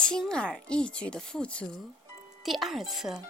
轻而易举的富足，第二册，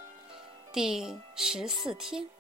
第十四天，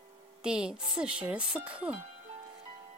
第四十四课。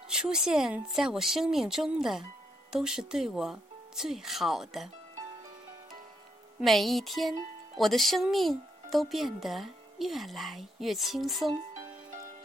出现在我生命中的，都是对我最好的。每一天，我的生命都变得越来越轻松。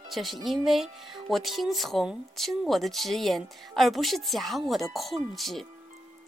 这是因为我听从真我的指引，而不是假我的控制。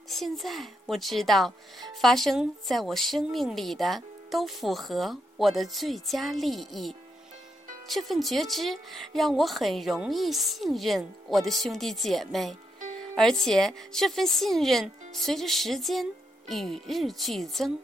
现在我知道，发生在我生命里的都符合我的最佳利益。这份觉知让我很容易信任我的兄弟姐妹，而且这份信任随着时间与日俱增。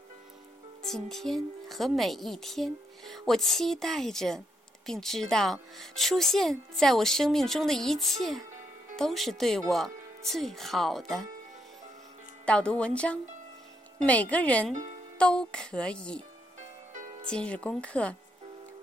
今天和每一天，我期待着，并知道出现在我生命中的一切都是对我最好的。导读文章，每个人都可以。今日功课。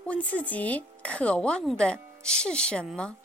问自己渴望的是什么，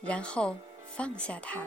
然后放下它，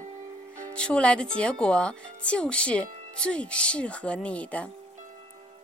出来的结果就是最适合你的。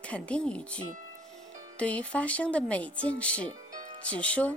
肯定语句：对于发生的每件事，只说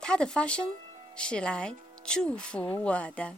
它的发生是来祝福我的。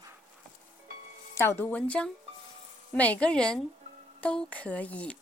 导读文章：每个人都可以。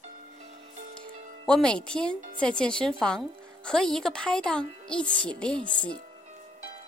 我每天在健身房。和一个拍档一起练习。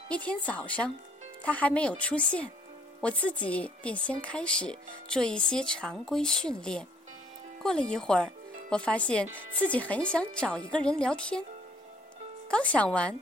一天早上，他还没有出现，我自己便先开始做一些常规训练。过了一会儿，我发现自己很想找一个人聊天。刚想完，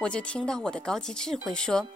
我就听到我的高级智慧说：“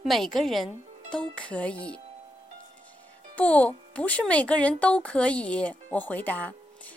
每个人都可以。”不，不是每个人都可以。我回答。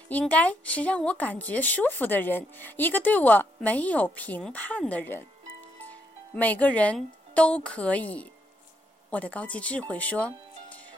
应该是让我感觉舒服的人，一个对我没有评判的人。每个人都可以。我的高级智慧说：“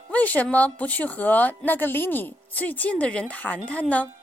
为什么不去和那个离你最近的人谈谈呢？”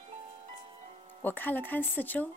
我看了看四周，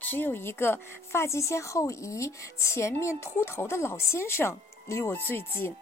只有一个发际线后移、前面秃头的老先生离我最近。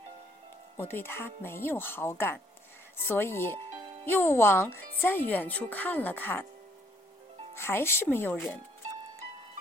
我对他没有好感，所以。又往再远处看了看，还是没有人。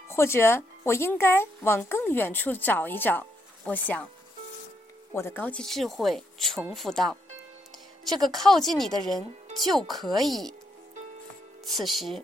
或者我应该往更远处找一找。我想，我的高级智慧重复道：“这个靠近你的人就可以。”此时，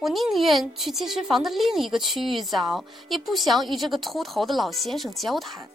我宁愿去健身房的另一个区域找，也不想与这个秃头的老先生交谈。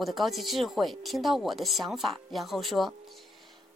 我的高级智慧听到我的想法，然后说：“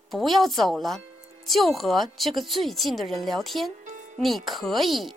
不要走了。”就和这个最近的人聊天，你可以。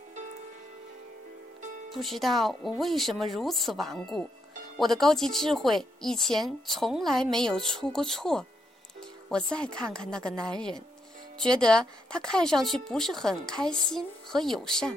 不知道我为什么如此顽固，我的高级智慧以前从来没有出过错。我再看看那个男人，觉得他看上去不是很开心和友善，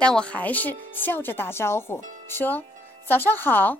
但我还是笑着打招呼，说：“早上好。”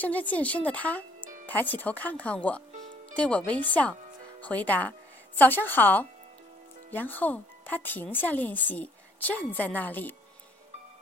正在健身的他抬起头看看我，对我微笑，回答。早上好，然后他停下练习，站在那里。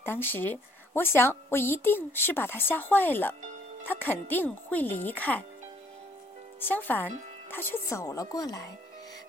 当时我想，我一定是把他吓坏了，他肯定会离开。相反，他却走了过来，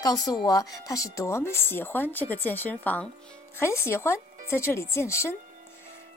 告诉我他是多么喜欢这个健身房，很喜欢在这里健身。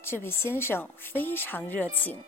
这位先生非常热情，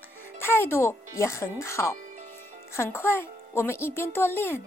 态度也很好。很快，我们一边锻炼。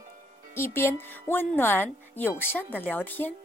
一边温暖友善的聊天，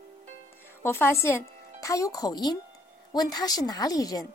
我发现他有口音，问他是哪里人，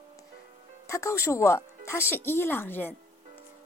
他告诉我他是伊朗人。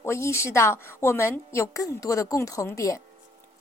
我意识到我们有更多的共同点，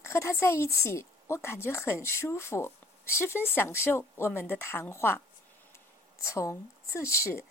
和他在一起，我感觉很舒服，十分享受我们的谈话。从这次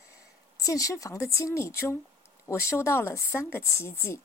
健身房的经历中，我收到了三个奇迹，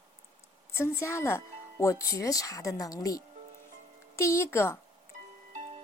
增加了我觉察的能力。第一个，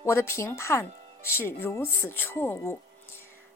我的评判是如此错误。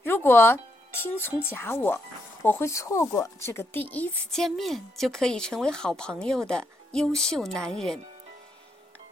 如果听从假我，我会错过这个第一次见面就可以成为好朋友的优秀男人。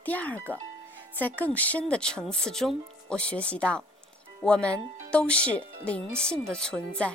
第二个，在更深的层次中，我学习到，我们都是灵性的存在。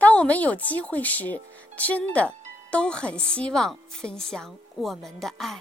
当我们有机会时，真的都很希望分享我们的爱。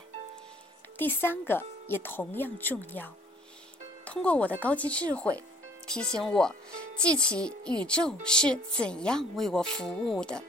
第三个。也同样重要。通过我的高级智慧，提醒我记起宇宙是怎样为我服务的。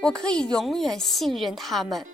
我可以永远信任他们，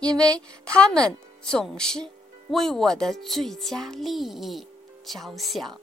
因为他们总是为我的最佳利益着想。